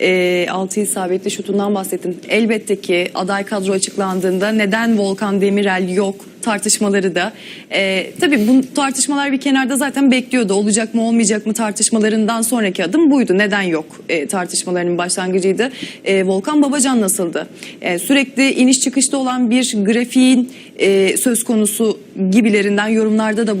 e, 6 isabetli şutundan bahsettin. Elbette ki aday kadro açıklandığında neden Volkan Demirel yok tartışmaları da. E, tabii bu tartışmalar bir kenarda zaten bekliyordu. Olacak mı olmayacak mı tartışmalarından sonraki adım buydu. Neden yok e, tartışmalarının başlangıcıydı. E, Volkan Babacan nasıldı? E, sürekli iniş çıkışta olan bir grafiğin e, söz konusu gibilerinden yorumlarda da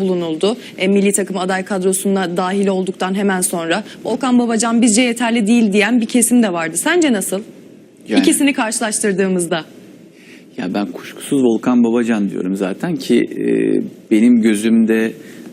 bulunuldu. E, milli takım aday kadrosuna dahil olduktan hemen sonra Volkan Babacan bizce yeterli değil diyen bir kesim de vardı. Sence nasıl? Yani- İkisini karşılaştırdığımızda. Ya ben kuşkusuz Volkan Babacan diyorum zaten ki e, benim gözümde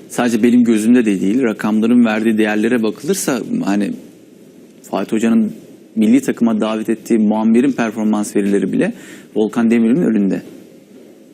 sadece benim gözümde de değil rakamların verdiği değerlere bakılırsa hani Fatih Hoca'nın milli takıma davet ettiği Muammer'in performans verileri bile Volkan Demirel'in önünde.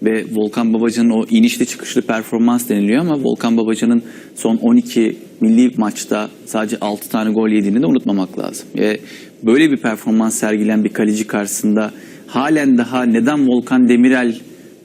Ve Volkan Babacan'ın o inişli çıkışlı performans deniliyor ama Volkan Babacan'ın son 12 milli maçta sadece 6 tane gol yediğini de unutmamak lazım. Ve böyle bir performans sergilen bir kaleci karşısında halen daha neden Volkan Demirel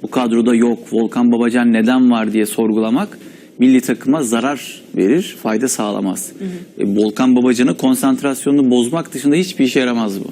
bu kadroda yok, Volkan Babacan neden var diye sorgulamak milli takıma zarar verir, fayda sağlamaz. E, Volkan Babacan'ın konsantrasyonunu bozmak dışında hiçbir işe yaramaz bu.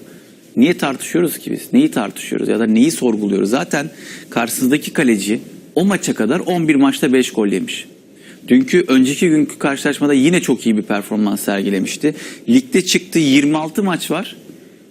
Niye tartışıyoruz ki biz? Neyi tartışıyoruz ya da neyi sorguluyoruz? Zaten karşısındaki kaleci o maça kadar 11 maçta 5 gol yemiş. Dünkü önceki günkü karşılaşmada yine çok iyi bir performans sergilemişti. Ligde çıktığı 26 maç var.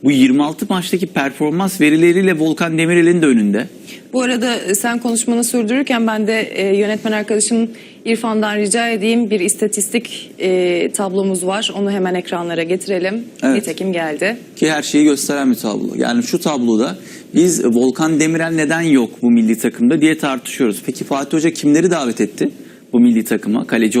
Bu 26 maçtaki performans verileriyle Volkan Demirel'in de önünde. Bu arada e, sen konuşmanı sürdürürken ben de e, yönetmen arkadaşım İrfan'dan rica edeyim bir istatistik e, tablomuz var. Onu hemen ekranlara getirelim. Evet. Nitekim geldi. ki her şeyi gösteren bir tablo. Yani şu tabloda biz Volkan Demirel neden yok bu milli takımda diye tartışıyoruz. Peki Fatih Hoca kimleri davet etti bu milli takıma kaleci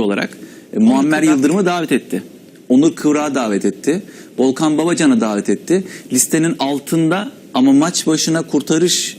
olarak? E, Muammer. Yıldırım'ı davet etti. Onur Kıvrak'ı davet etti. Volkan Babacan'ı davet etti. Listenin altında ama maç başına kurtarış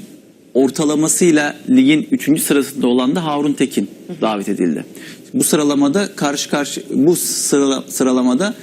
ortalamasıyla ligin 3. sırasında olan da Harun Tekin davet edildi. Bu sıralamada karşı karşı bu sırala- sıralamada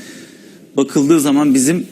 bakıldığı zaman bizim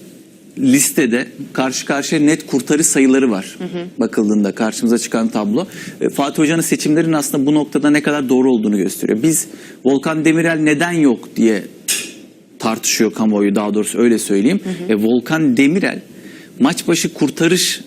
listede karşı karşıya net kurtarış sayıları var. Bakıldığında karşımıza çıkan tablo. E, Fatih Hoca'nın seçimlerinin aslında bu noktada ne kadar doğru olduğunu gösteriyor. Biz Volkan Demirel neden yok diye tartışıyor kamuoyu daha doğrusu öyle söyleyeyim. E, Volkan Demirel maç başı kurtarış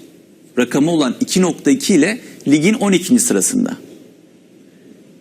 rakamı olan 2.2 ile ligin 12. sırasında.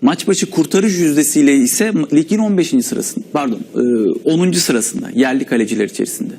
Maç başı kurtarış yüzdesiyle ise ligin 15. sırasında. Pardon, e, 10. sırasında yerli kaleciler içerisinde.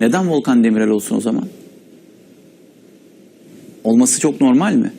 Neden Volkan Demirel olsun o zaman? Olması çok normal mi?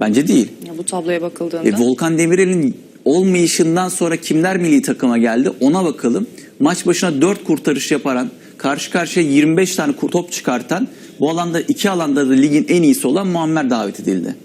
Bence değil. Ya bu tabloya bakıldığında. E, Volkan Demirel'in olmayışından sonra kimler milli takıma geldi ona bakalım. Maç başına 4 kurtarış yaparan, karşı karşıya 25 tane top çıkartan, bu alanda iki alanda da ligin en iyisi olan Muammer davet edildi.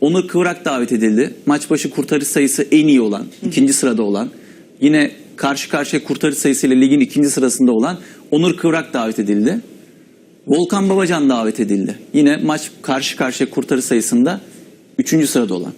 Onur Kıvrak davet edildi. Maç başı kurtarış sayısı en iyi olan, ikinci sırada olan, yine karşı karşıya kurtarış sayısıyla ligin ikinci sırasında olan Onur Kıvrak davet edildi. Volkan Babacan davet edildi. Yine maç karşı karşıya kurtarış sayısında üçüncü sırada olan.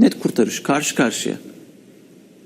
Net kurtarış karşı karşıya.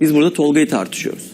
Biz burada Tolga'yı tartışıyoruz.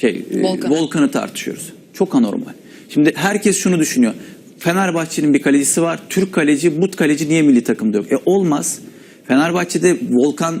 Şey, e, Volkan. Volkan'ı tartışıyoruz. Çok anormal. Şimdi herkes şunu düşünüyor. Fenerbahçe'nin bir kalecisi var. Türk kaleci, but kaleci niye milli takımda yok? E olmaz. Fenerbahçe'de Volkan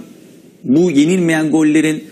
bu yenilmeyen gollerin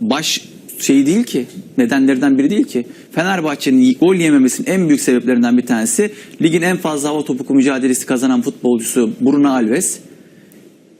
baş şey değil ki nedenlerden biri değil ki Fenerbahçe'nin gol yememesinin en büyük sebeplerinden bir tanesi ligin en fazla hava topu mücadelesi kazanan futbolcusu Bruno Alves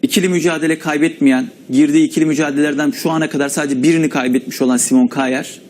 ikili mücadele kaybetmeyen girdiği ikili mücadelelerden şu ana kadar sadece birini kaybetmiş olan Simon Kayer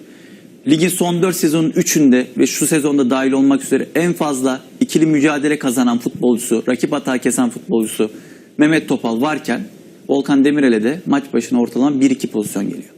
ligin son 4 sezonun 3'ünde ve şu sezonda dahil olmak üzere en fazla ikili mücadele kazanan futbolcusu rakip hata kesen futbolcusu Mehmet Topal varken Volkan Demirel'e de maç başına ortalama 1-2 pozisyon geliyor.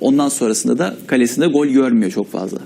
Ondan sonrasında da kalesinde gol görmüyor çok fazla.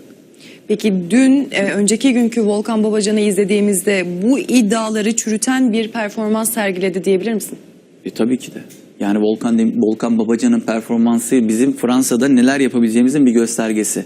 Peki dün e, önceki günkü Volkan Babacan'ı izlediğimizde bu iddiaları çürüten bir performans sergiledi diyebilir misin? E tabii ki de. Yani Volkan Volkan Babacan'ın performansı bizim Fransa'da neler yapabileceğimizin bir göstergesi.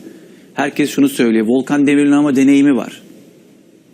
Herkes şunu söylüyor. Volkan Demirel'in ama deneyimi var.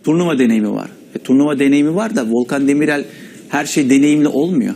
Turnuva deneyimi var. E, turnuva deneyimi var da Volkan Demirel her şey deneyimli olmuyor.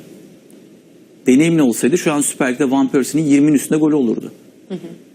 Deneyimli olsaydı şu an Süper Lig'de Van Persie'nin 20'nin üstünde golü olurdu.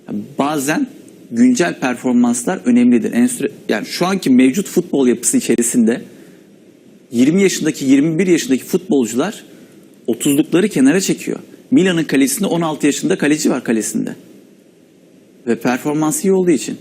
Yani bazen güncel performanslar önemlidir. Enstitü- yani şu anki mevcut futbol yapısı içerisinde 20 yaşındaki 21 yaşındaki futbolcular 30'lukları kenara çekiyor. Milan'ın kalesinde 16 yaşında kaleci var kalesinde. ve performansı iyi olduğu için.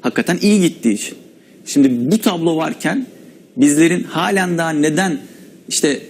Hakikaten iyi gittiği için. Şimdi bu tablo varken bizlerin halen daha neden işte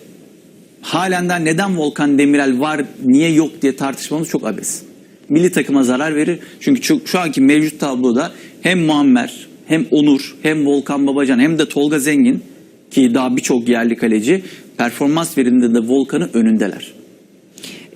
halen daha neden Volkan Demirel var niye yok diye tartışmamız çok abes. Milli takıma zarar verir. Çünkü şu, şu anki mevcut tabloda hem Muammer hem Onur hem Volkan Babacan hem de Tolga Zengin ki daha birçok yerli kaleci performans veriminde de Volkan'ın önündeler.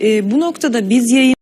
Ee, bu noktada biz yayın